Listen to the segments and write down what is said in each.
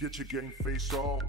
Get your game face on.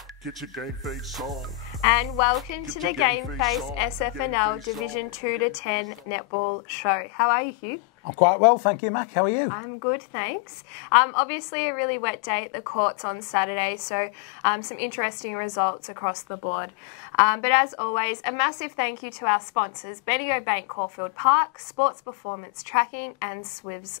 Get your game face on. And welcome Get to the game Game face Face on, SFNL game Division on. 2 to 10 netball show. How are you, Hugh? I'm quite well, thank you, Mac. How are you? I'm good, thanks. Um, obviously, a really wet day at the courts on Saturday, so um, some interesting results across the board. Um, but as always, a massive thank you to our sponsors Bendigo Bank Caulfield Park, Sports Performance Tracking, and Swivs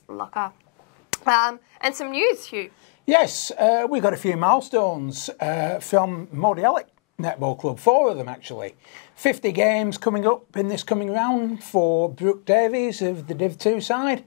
Locker. Um, and some news, Hugh. Yes, uh, we got a few milestones uh, from Mordialloc Netball Club, four of them actually. 50 games coming up in this coming round for Brooke Davies of the Div 2 side,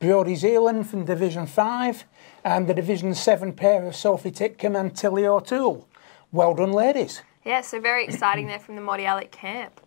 Brodie Zealand from Division 5, and the Division 7 pair of Sophie Titcombe and Tilly O'Toole. Well done, ladies. Yeah, so very exciting there from the Mordialloc camp.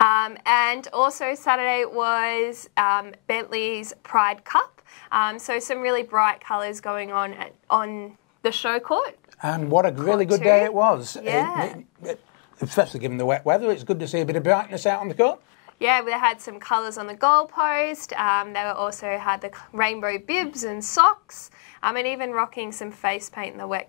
Um, and also Saturday was um, Bentleigh's Pride Cup. Um, so some really bright colours going on at, on the show court. And what a really good too. day it was. Yeah. It- it- especially given the wet weather, it's good to see a bit of brightness out on the court. Yeah, we had some colours on the goalpost. Um, they were also had the rainbow bibs and socks, um, and even rocking some face paint in the wet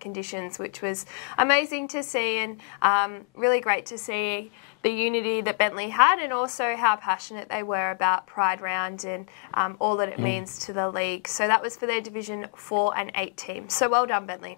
conditions, which was amazing to see and um, really great to see the unity that Bentleigh had, and also how passionate they were about Pride Round and um, all that it means to the league. So that was for their Division Four and Eight team. So well done, Bentleigh.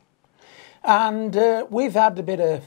And uh, we've had a bit of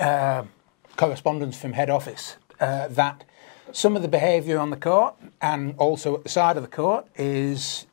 uh, correspondence from head office uh, that some of the behaviour on the court and also at the side of the court is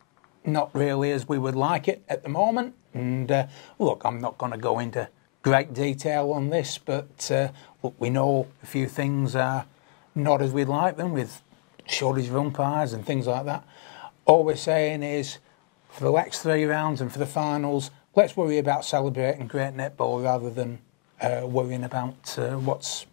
not really as we would like it at the moment. And uh, look, I'm not going to go into great detail on this, but uh, look, we know a few things are not as we'd like them with shortage of umpires and things like that. All we're saying is for the next three rounds and for the finals, let's worry about celebrating great netball rather than uh, worrying about uh, what's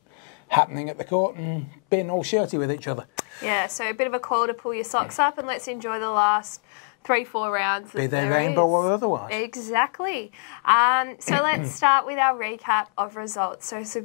happening at the court and being all shirty with each other. Yeah, so a bit of a call to pull your socks up and let's enjoy the last three, four rounds. Be they there rainbow is. or otherwise. Exactly. Um, so let's start with our recap of results. So, so,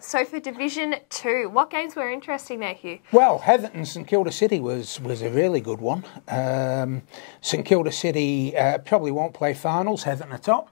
so for Division Two, what games were interesting there, Hugh? Well, Heatherton St Kilda City was was a really good one. Um, St Kilda City uh, probably won't play finals. Heatherton are top,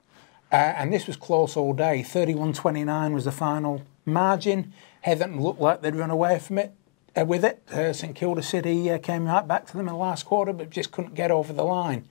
uh, and this was close all day. 31-29 was the final margin. Heatherton looked like they'd run away from it uh, with it. Uh, St Kilda City uh, came right back to them in the last quarter, but just couldn't get over the line.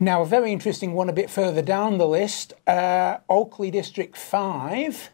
Now, a very interesting one a bit further down the list uh, Oakleigh District 5,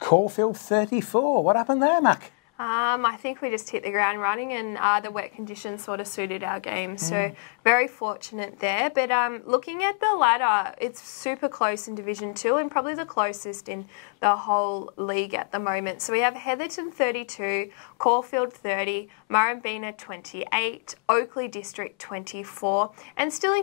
Caulfield 34. What happened there, Mac? Um, I think we just hit the ground running, and uh, the wet conditions sort of suited our game. Mm. So very fortunate there. But um, looking at the ladder, it's super close in Division Two, and probably the closest in the whole league at the moment. So we have Heatherton 32, Caulfield 30, Murrumbeena 28, Oakleigh District 24, and still in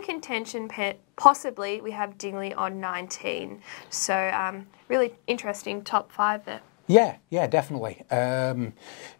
contention. Possibly we have Dingley on 19. So um, really interesting top five there. Yeah, yeah, definitely. Um,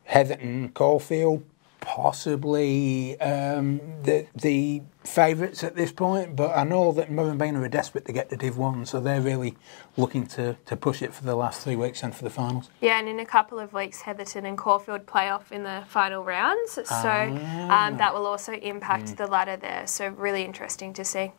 Heatherton, Caulfield, possibly um, the the favourites at this point, but I know that Murrumbeena are desperate to get to Div 1, so they're really looking to, to push it for the last three weeks and for the finals. Yeah, and in a couple of weeks, Heatherton and Caulfield play off in the final rounds. So Ah. um, that will also impact the ladder there. So really interesting to see.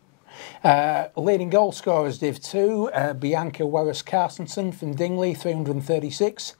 Uh, leading goal scorers Div 2, uh, Bianca Warris Carstensen from Dingley, 336.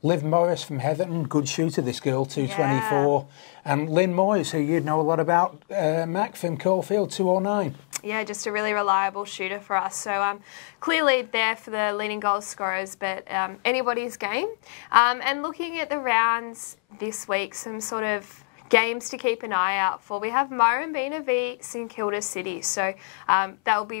Liv Morris from Heatherton, good shooter, this girl, 224. And Lynn Moyes, who you'd know a lot about, uh, Mac from Caulfield, 209. Yeah, just a really reliable shooter for us. So um, clear lead there for the leading goal scorers, but um, anybody's game. Um, and looking at the rounds this week, some sort of games to keep an eye out for. We have Murrumbeena v St Kilda City, so um, that will be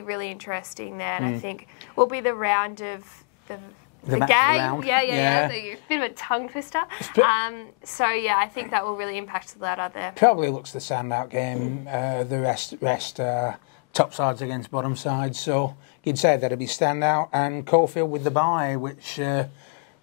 really interesting there. And I think will be the round of the. The The, match of the game, yeah, yeah, yeah. Yeah. Bit of a tongue twister. Um, so yeah, I think that will really impact the ladder there. Probably looks the standout game. Uh, the rest, rest uh, top sides against bottom sides. So you'd say that'd be standout. And Caulfield with the bye, which uh,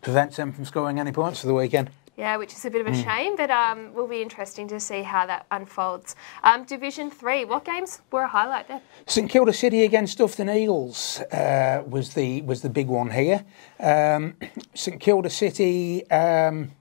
prevents them from scoring any points for the weekend. Yeah, which is a bit of a shame, but um, will be interesting to see how that unfolds. Um, Division three, what games were a highlight there? St Kilda City against Doveton Eagles uh, was the was the big one here. Um, St Kilda City um,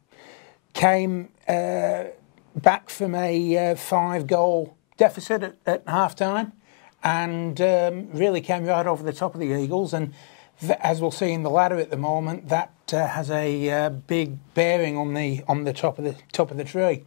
came uh, back from a uh, five goal deficit at, at half time and um, really came right over the top of the Eagles. And as we'll see in the ladder at the moment, that uh, has a uh, big bearing on the on the top of the top of the tree.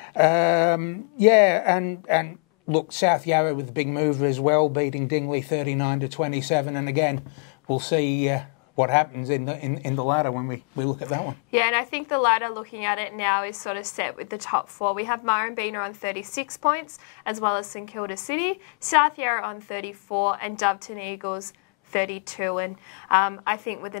Um, yeah, and and look, South Yarra with the big mover as well, beating Dingley 39 to 27. And again, we'll see uh, what happens in the in, in the ladder when we, we look at that one. Yeah, and I think the ladder looking at it now is sort of set with the top four. We have Murrumbeena on 36 points, as well as St Kilda City, South Yarra on 34, and Doveton Eagles 32. And um, I think with the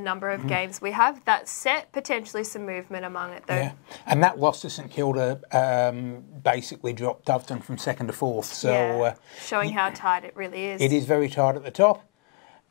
number of mm. games we have, that set potentially some movement among it, though. Yeah, and that loss to St Kilda um, basically dropped Doveton from second to fourth. So yeah. uh, showing how tight it really is. It is very tight at the top.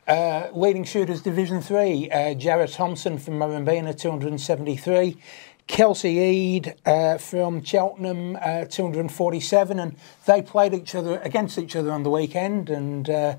Uh, leading shooters Division 3, uh, Jarrett Thompson from Murrumbeena, 273. Kelsey Eade uh, from Cheltenham, uh, 247, and they played each other against each other on the weekend and uh,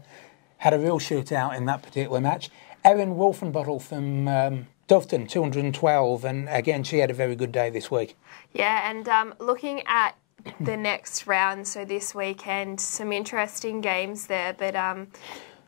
had a real shootout in that particular match. Erin Wolfenbottle from um, Doveton, 212, and again she had a very good day this week. Yeah, and um, looking at the next round, so this weekend, some interesting games there, but. Um,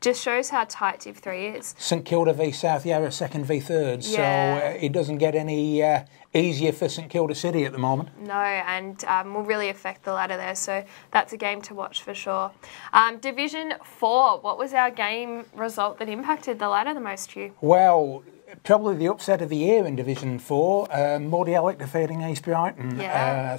just shows how tight Div 3 is. St Kilda v South Yarra, second v third, yeah. so uh, it doesn't get any uh, easier for St Kilda City at the moment. No, and um, will really affect the ladder there, so that's a game to watch for sure. Um, Division 4, what was our game result that impacted the ladder the most to you? Well, probably the upset of the year in Division 4. Uh, Mordialloc defeating East Brighton yeah. uh,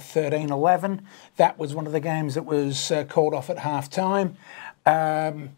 13 11. That was one of the games that was uh, called off at half time. Um,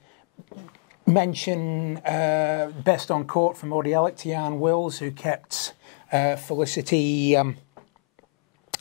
mention uh, best on court from Mordialloc, Tian Wills, who kept uh, Felicity um,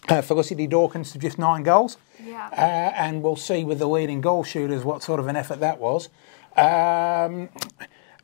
uh, Felicity Dawkins to just nine goals. Yeah. Uh, and we'll see with the leading goal shooters what sort of an effort that was. Um,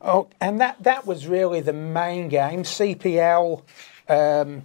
oh, and that, that was really the main game. CPL um,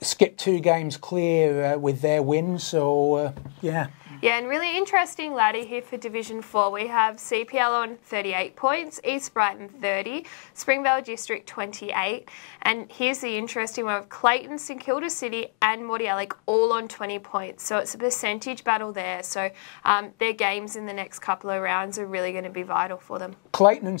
skipped two games clear uh, with their win, so uh, yeah. Yeah, and really interesting ladder here for Division 4. We have CPL on 38 points, East Brighton 30, Springvale District 28, and here's the interesting one of Clayton, St Kilda City, and Mordialloc all on 20 points. So it's a percentage battle there. So um, their games in the next couple of rounds are really going to be vital for them. Clayton and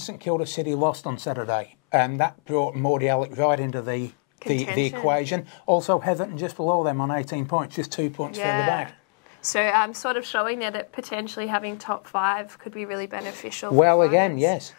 St Kilda City lost on Saturday, and that brought Mordialloc right into the the, the, equation. Also, Heatherton just below them on 18 points, just two points yeah. further back. So I'm um, sort of showing there that potentially having top five could be really beneficial. Well, again, yes.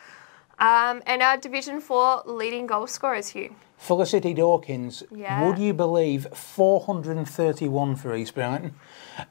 Um, and our Division 4 leading goal scorers, Hugh. Felicity Dawkins, yeah. would you believe 431 for East Brighton?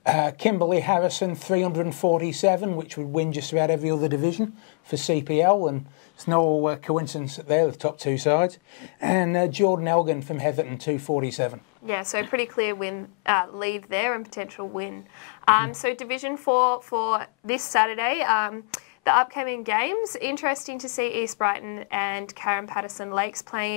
Uh, Kimberly Harrison, 347, which would win just about every other division for CPL, and it's no uh, coincidence that they're the top two sides. And uh, Jordan Elgin from Heatherton, 247. Yeah, so pretty clear win uh, lead there and potential win. Um, so Division Four for this Saturday. Um, the upcoming games, interesting to see East Brighton and Carrum Patterson Lakes playing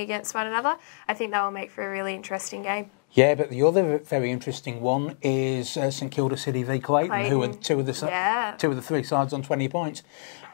against one another. I think that will make for a really interesting game. Yeah, but the other very interesting one is uh, St Kilda City v Clayton, Clayton. who are two of the yeah. two of the three sides on twenty points.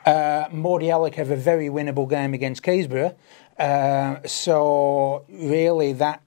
Uh, Mordialloc have a very winnable game against Keysborough, uh, so really that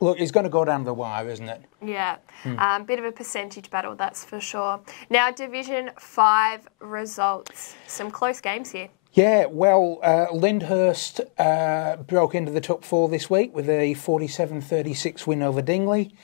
Look, it's going to go down the wire, isn't it? Yeah, hmm. um, bit of a percentage battle, that's for sure. Now, Division 5 results. Some close games here. Yeah, well, uh, Lyndhurst uh, broke into the top four this week with a 47 36 win over Dingley.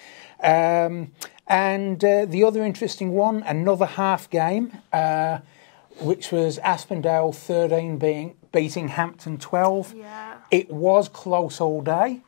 Um, and uh, the other interesting one, another half game, uh, which was Aspendale 13 being, beating Hampton 12. Yeah. It was close all day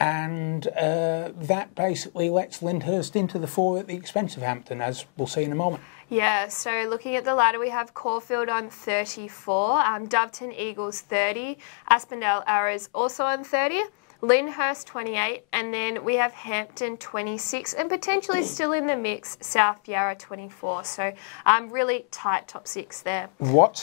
and uh, that basically lets Lyndhurst into the four at the expense of Hampton, as we'll see in a moment. Yeah, so looking at the ladder, we have Caulfield on 34, um, Doveton Eagles 30, Aspendale Arrows also on 30, Lyndhurst 28, and then we have Hampton 26, and potentially still in the mix, South Yarra 24. So um, really tight top six there. What's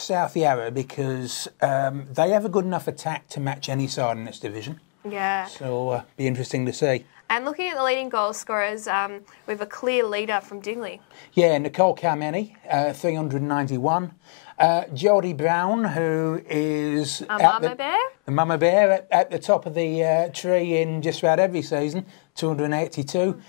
South Yarra? Because um, they have a good enough attack to match any side in this division. Yeah. So uh, be interesting to see. And looking at the leading goal scorers, um, we have a clear leader from Dingley. Yeah, Nicole Carmeni, uh, 391. Uh, Jodie Brown, who is a mama the, bear, the mama bear at, at the top of the uh, tree in just about every season, 282. Mm.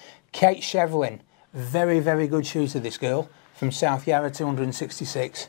Kate Shevlin, very very good shooter. This girl, from South Yarra 266.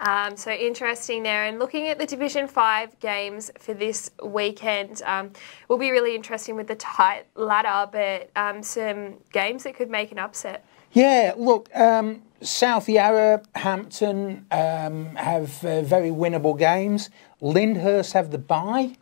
Um, so interesting there. And looking at the Division 5 games for this weekend um, will be really interesting with the tight ladder, but um, some games that could make an upset. Yeah, look, um, South Yarra, Hampton um, have uh, very winnable games. Lyndhurst have the bye.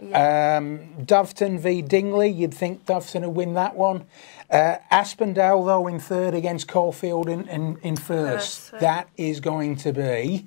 Um, Doveton v Dingley, you'd think Doveton would win that one. Uh, Aspendale, though, in third against Caulfield in, in, in first. First, That is going to be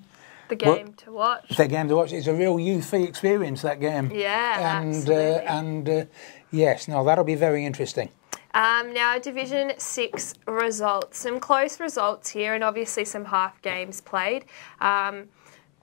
The game to watch. the game to watch. It's a real youthful experience, that game. Yeah, and, absolutely. Uh, and uh, yes, no, that'll be very interesting. Um, now, Division 6 results. Some close results here, and obviously some half games played. Um,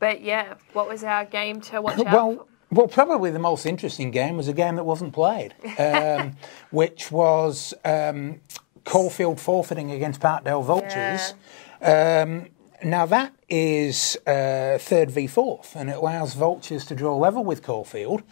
but yeah, what was our game to watch out Well, for? Well, probably the most interesting game was a game that wasn't played, um, which was um, Caulfield forfeiting against Parkdale Vultures. Um, now that is uh, third v fourth, and it allows Vultures to draw level with Caulfield.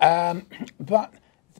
Um, but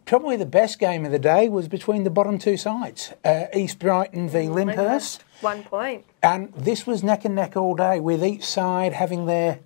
probably the best game of the day was between the bottom two sides, uh, East Brighton v Lyndhurst. One point. And this was neck and neck all day, with each side having their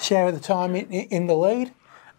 share of the time in, in the lead.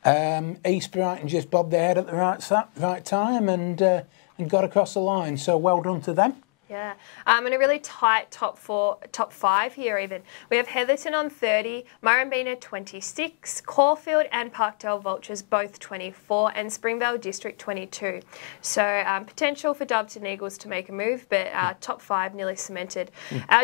Um, East Brighton just bobbed their head at the right right time and uh, and got across the line. So well done to them. Yeah, um, and a really tight top four, top five here even. We have Heatherton on 30, Murrumbeena 26, Caulfield and Parkdale Vultures both 24, and Springvale District 22. So um, potential for Doveton Eagles to make a move, but uh, top five nearly cemented. Our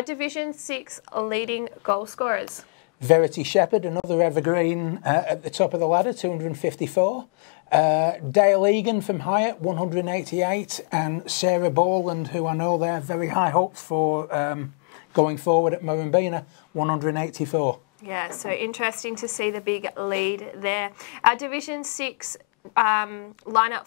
Division 6 leading goal scorers. Verity Shepherd, another evergreen uh, at the top of the ladder, 254. Uh, Dale Egan from Highett, 188, and Sarah Borland, who I know they have very high hopes for um, going forward at Murrumbeena, 184. Yeah, so interesting to see the big lead there. Our Division 6 um, lineup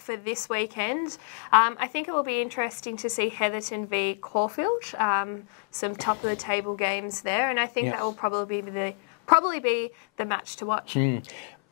for this weekend. Um, I think it will be interesting to see Heatherton v Caulfield. Um, some top of the table games there, and I think Yeah. that will probably be the probably be the match to watch.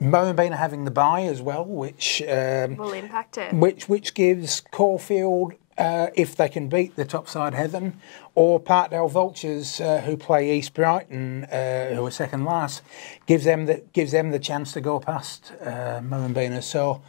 Murrumbeena having the bye as well, which um, Will impact it. which which gives Caulfield, uh, if they can beat the top side Heathen, or Parkdale Vultures, uh, who play East Brighton, uh, who are second last, gives them the gives them the chance to go past uh, Murrumbeena. So,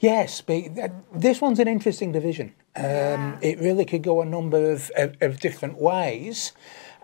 yes, be, uh, this one's an interesting division. Um, It really could go a number of, of, of different ways.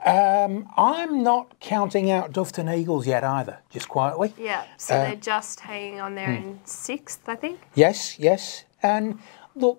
Um, I'm not counting out Doveton Eagles yet either, just quietly. Yeah, so Uh, they're just hanging on there in sixth, I think. Yes, yes. And look,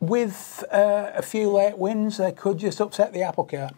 with uh, a few late wins, they could just upset the apple cart.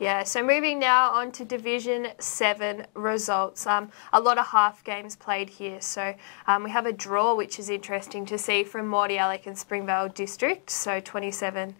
Yeah, so moving now on to Division 7 results. Um, a lot of half games played here. So um, we have a draw, which is interesting to see from Mordialloc and Springvale District. So 27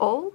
all.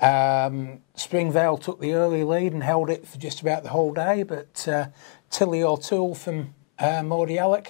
Um, Springvale took the early lead and held it for just about the whole day, but uh, Tilly O'Toole from uh, Mordialloc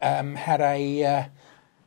um, had a uh,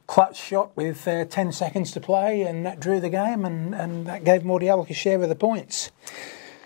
clutch shot with uh, 10 seconds to play, and that drew the game, and, and that gave Mordialloc a share of the points.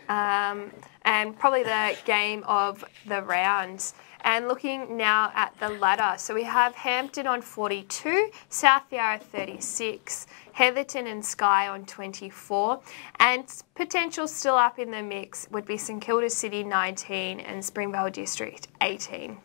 um, and probably the game of the rounds. And looking now at the ladder, so we have Hampton on 42, South Yarra 36, Heatherton and Skye on 24, and potential still up in the mix would be St Kilda City 19 and Springvale District 18.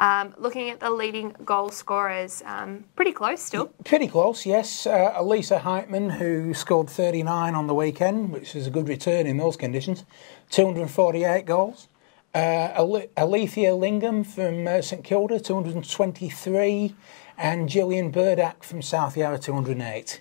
Um, looking at the leading goal scorers, um, pretty close still. Pretty close, yes. Uh, Elisa Heitman, who scored 39 on the weekend, which is a good return in those conditions, 248 goals. Uh, Ale- Alethea Lingham from uh, St Kilda, 223, and Gillian Burdack from South Yarra, 208.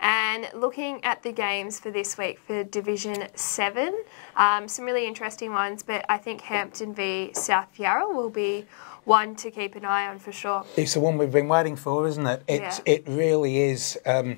And looking at the games for this week for Division 7, um, some really interesting ones, but I think Hampton v South Yarra will be one to keep an eye on for sure. It's the one we've been waiting for, isn't it? It's, Yeah. It really is um,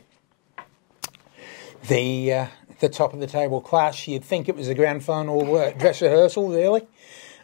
the uh, the top of the table clash. You'd think it was a grand final uh, dress rehearsal, really.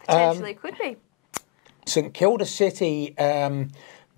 Potentially could be. St Kilda City um,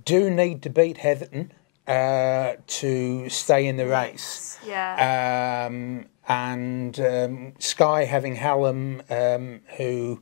do need to beat Heatherton uh, to stay in the race. Yeah. Um, and um, Skye having Hallam, um, who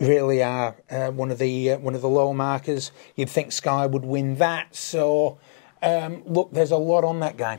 really are uh, one of the uh, one of the low markers. You'd think Skye would win that. So um, look, there's a lot on that game.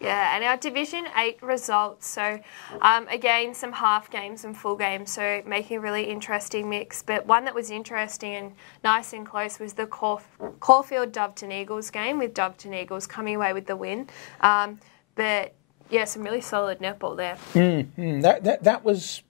Yeah, and our Division 8 results. So, um, again, some half games and full games, so making a really interesting mix. But one that was interesting and nice and close was the Caulfield Doveton Eagles game, with Doveton Eagles coming away with the win. Um, but yeah, some really solid netball there. Mm, that, that, that was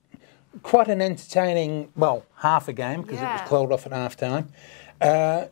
quite an entertaining, well, half a game because Yeah. it was called off at half time. Uh,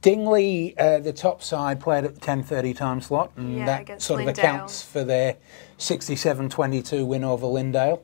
Dingley, uh, the top side, played at the 10.30 time slot, and Yeah, that sort of accounts for their 67-22 win over Lyndale.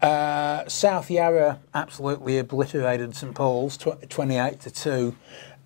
Uh, South Yarra absolutely obliterated St Paul's, tw- 28 to 2.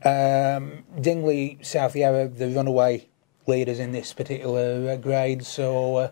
Um, Dingley, South Yarra, the runaway leaders in this particular uh, grade, so uh,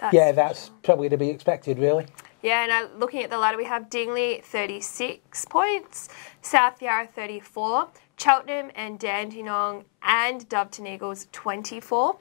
That's yeah, that's probably to be expected, really. Yeah, and uh, looking at the ladder, we have Dingley 36 points, South Yarra 34, Cheltenham and Dandenong and Doveton Eagles 24.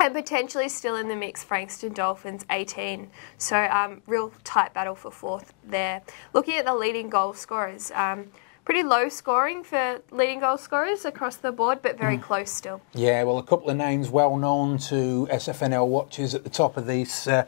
And potentially still in the mix, Frankston Dolphins 18. So, um, real tight battle for fourth there. Looking at the leading goal scorers, um, pretty low scoring for leading goal scorers across the board, but very close still. Yeah, well, a couple of names well known to SFNL watchers at the top of this uh,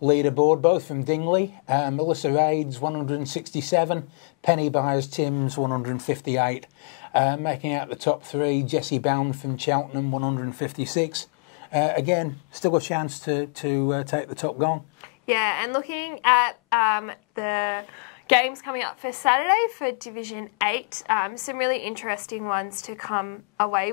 leaderboard, both from Dingley. Uh, Melissa Raids, 167. Penny Byers Timms, 158. Uh, making out the top three, Jesse Bound from Cheltenham, 156. Uh, again, still a chance to, to uh, take the top gong. Yeah, and looking at um, the games coming up for Saturday for Division 8, um, some really interesting ones to come away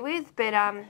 with, but um,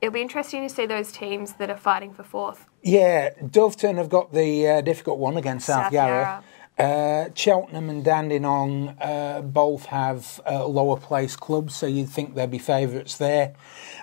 it'll be interesting to see those teams that are fighting for fourth. Yeah, Doveton have got the uh, difficult one against South, South Yarra. Uh, Cheltenham and Dandenong uh, both have uh, lower place clubs, so you'd think they'd be favourites there.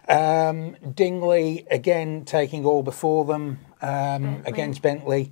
Um, Dingley, again, taking all before them um, against Bentleigh.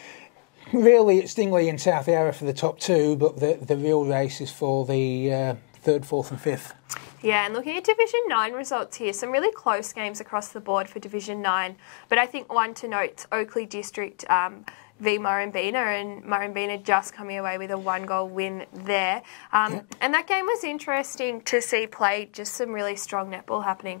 Really, it's Dingley and South Yarra for the top two, but the, the real race is for the uh, third, fourth, and fifth. Yeah, and looking at Division 9 results here, some really close games across the board for Division 9. But I think one to note Oakleigh District um, v Murrumbeena, and Murrumbeena just coming away with a one goal win there. Um, And that game was interesting to see play, just some really strong netball happening.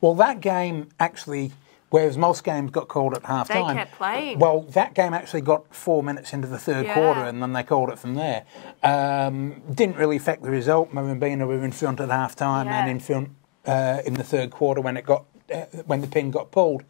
Well, that game actually, whereas most games got called at half They time. kept playing. Well, that game actually got four minutes into the third Yeah. quarter and then they called it from there. Um, didn't really affect the result. Murrumbeena were in front at half time and in front uh, in the third quarter when it got uh, when the pin got pulled.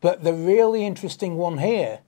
But the really interesting one here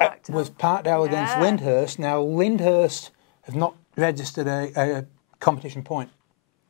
uh, was up. Parkdale against Yeah. Lyndhurst. Now, Lyndhurst have not registered a, a competition point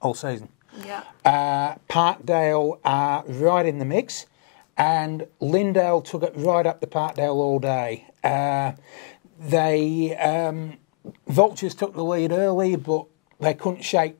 all season. Yeah. Uh, Parkdale are right in the mix, and Lindale took it right up the Parkdale all day. Uh, they um, Vultures took the lead early, but they couldn't shake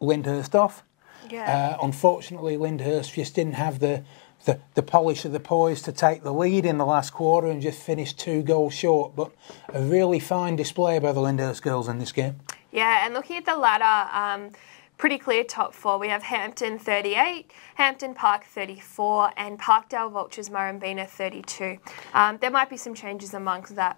Lyndhurst off. Yeah. Uh, unfortunately, Lyndhurst just didn't have the, the, the polish of the poise to take the lead in the last quarter and just finished two goals short. But a really fine display by the Lyndhurst girls in this game. Yeah, and looking at the ladder, um, pretty clear top four. We have Hampton 38, Hampton Park 34, and Parkdale Vultures Murrumbeena 32. Um, there might be some changes amongst that,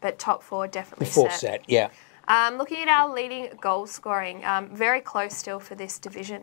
but top four definitely Full set. set, yeah. Um, looking at our leading goal scoring, um, very close still for this division.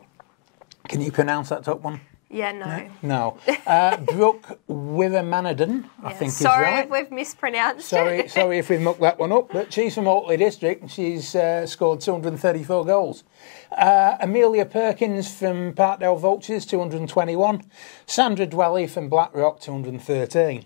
Can you pronounce that top one? Yeah, no. No. Uh, Brooke Wirramanadon, I Yeah, think Sorry is right. if we've mispronounced Sorry, it. sorry if we've mucked that one up, but she's from Oakleigh District and she's uh, scored 234 goals. Uh, Amelia Perkins from Parkdale Vultures, 221. Sandra Dwelly from Blackrock, 213.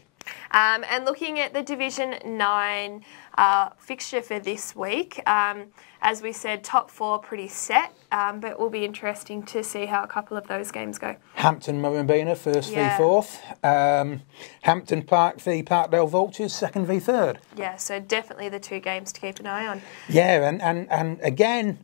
Um, and looking at the Division 9 uh, fixture for this week, um, as we said, top four pretty set, um, but it will be interesting to see how a couple of those games go. Hampton Murrumbeena, first Yeah. v fourth. Um, Hampton Park v Parkdale Vultures, second v third. Yeah, so definitely the two games to keep an eye on. Yeah, and, and, and again,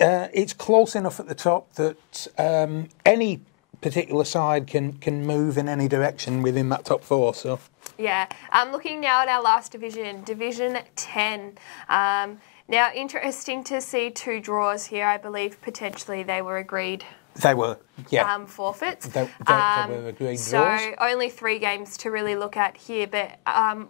uh, it's close enough at the top that um, any particular side can, can move in any direction within that top four. So Yeah, I'm um, looking now at our last division, Division 10. Um, now, interesting to see two draws here. I believe potentially they were agreed they were, yeah. um, forfeits. They- they- they were agreed so draws. only three games to really look at here, but um,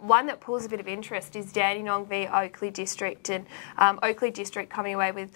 one that pulls a bit of interest is Dandenong v Oakleigh District, and um, Oakleigh District coming away with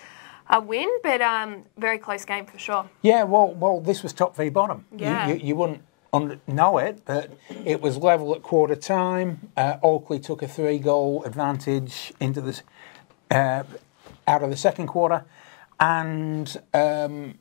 a win, but um, very close game for sure. yeah, well, well, this was top v bottom. You- Yeah. You, you, wouldn't un- know it, but it was level at quarter time. Uh, Oakleigh took a three goal advantage into the, uh, out of the second quarter, and um,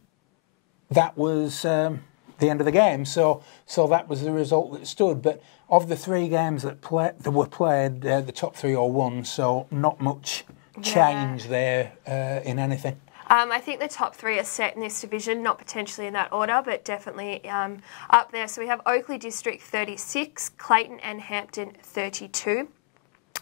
that was um, the end of the game. So, so that was the result that stood. But of the three games that play, that were played, uh, the top three all won. So not much change there uh, in anything. Um, I think the top three are set in this division, not potentially in that order, but definitely um, up there. So we have Oakleigh District 36, Clayton and Hampton 32.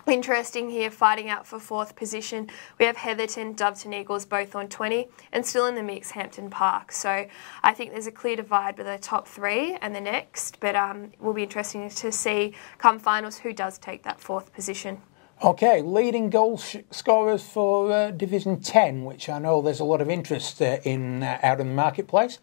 Interesting here, fighting out for fourth position. We have Heatherton, Doveton Eagles both on 20, and still in the mix, Hampton Park. So I think there's a clear divide with the top three and the next, but um, it will be interesting to see come finals who does take that fourth position. Okay, leading goal scorers for uh, Division 10, which I know there's a lot of interest uh, in uh, out in the marketplace.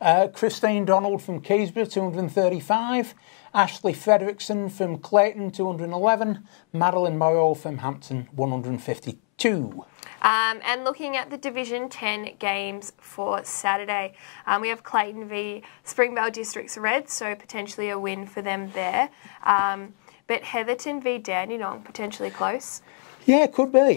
Uh, Christine Donald from Keysborough, 235. Ashley Frederickson from Clayton, 211. Madeline Morrow from Hampton, 152. Um, and looking at the Division 10 games for Saturday, um, we have Clayton v Springvale Districts Red, so potentially a win for them there. Um, but Heatherton v Dandenong, potentially close. Yeah, could be.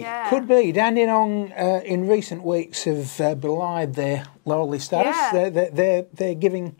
Yeah. Could be. Dandenong uh, in recent weeks have uh, belied their lowly status. Yeah. They're, they're, they're, they're giving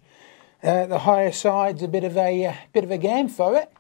uh, the higher sides a bit of a uh, bit of a game for it.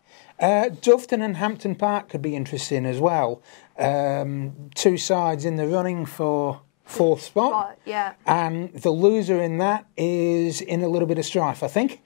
Uh, Doveton and Hampton Park could be interesting as well. Um, two sides in the running for fourth spot. Yeah, And the loser in that is in a little bit of strife, I think.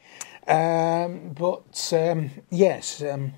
Um, but um, yes, um,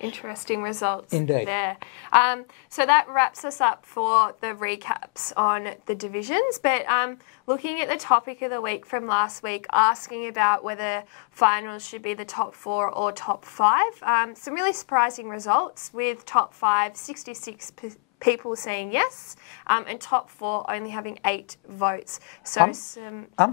interesting results Indeed. there. Um, so that wraps us up for the recaps on the divisions. But um, looking at the topic of the week from last week, asking about whether finals should be the top four or top five, um, some really surprising results with top five, 66 p- people saying yes, um, and top four only having eight votes. So Um, some I'm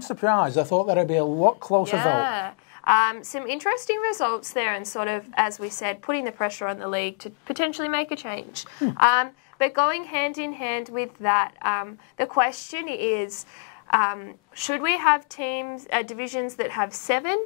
surprised. I thought that'd be a lot closer vote. Um, some interesting results there, and sort of, as we said, putting the pressure on the league to potentially make a change. Um, but going hand in hand with that, um, the question is um, should we have teams, uh, divisions that have seven,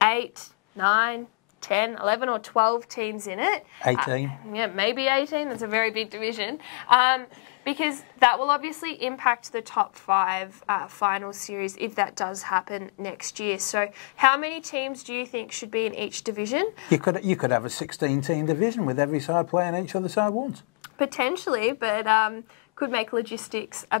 eight, nine, 10, 11, or 12 teams in it? 18. Yeah, maybe 18. That's a very big division. Um, because that will obviously impact the top five uh, final series if that does happen next year. So, how many teams do you think should be in each division? You could you could have a 16 team division with every side playing each other side once. Potentially, but um, could make logistics a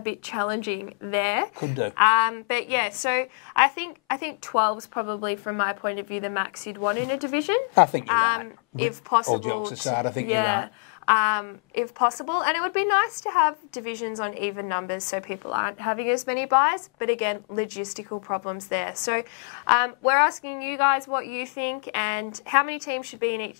bit challenging there. Could do. Um, but yeah, so I think I think 12 is probably, from my point of view, the max you'd want in a division. I think you're um, right. If possible. all jokes aside, I think you're right. Um, if possible, and it would be nice to have divisions on even numbers so people aren't having as many buys. But again, logistical problems there. So um, we're asking you guys what you think and how many teams should be in each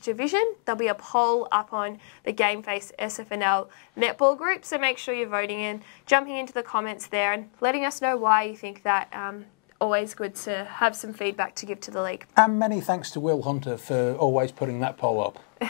division. There'll be a poll up on the Game Face SFNL netball group, so make sure you're voting in, jumping into the comments there, and letting us know why you think that. Um, always good to have some feedback to give to the league. And many thanks to Will Hunter for always putting that poll up.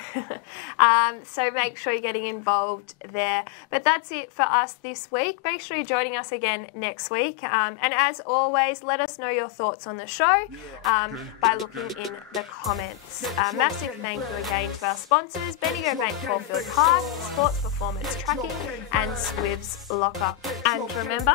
Um, so make sure you're getting involved there. But that's it for us this week. Make sure you're joining us again next week. Um, and as always, let us know your thoughts on the show um, by looking in the comments. Uh, massive thank you again to our sponsors, Bendigo Bank Caulfield Park, Sports Performance Tracking, and Swivs Locker. And remember,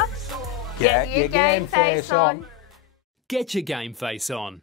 get your game face on. Get your game face on.